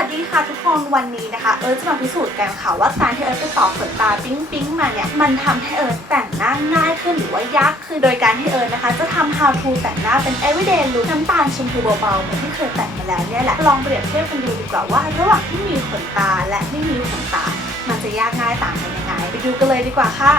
วัสดีค่ะทุกคนวันนี้นะคะเอิร์ธจะมาพิสูจน์กันค่ะว่าการที่เอิร์ธไปต่อขนตาปิ๊งปิ๊งมาเนี่ยมันทำให้เอิร์ธแต่งหน้าง่ายขึ้นหรือว่ายากขึ้นโดยการที่เอิร์ธนะคะจะทำ how to แต่งหน้าเป็น everyday look น้ำตาลชมพูเบาๆเหมือนที่เคยแต่งมาแล้วเนี่ยแหละลองเปรียบเทียบกันดูดีกว่าว่าระหว่างที่มีขนตาและไม่มีขนตา มันจะยากง่ายต่างกันยังไงไปดูกันเลยดีกว่าค่ะ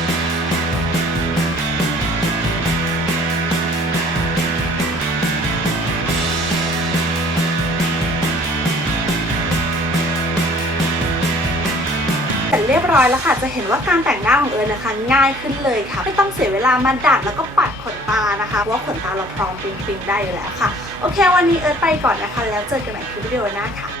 เสร็จเรียบร้อยแล้วค่ะ จะเห็นว่าการแต่งหน้าของเอิญนะคะ ง่ายขึ้นเลยค่ะ ไม่ต้องเสียเวลามาดัดแล้วก็ปัดขนตานะคะเพราะว่าขนตาเราพร้อมปริงๆได้อยู่แล้วค่ะ โอเค วันนี้เอิญไปก่อนนะคะ แล้วเจอกันใหม่คลิปวิดีโอหน้าค่ะ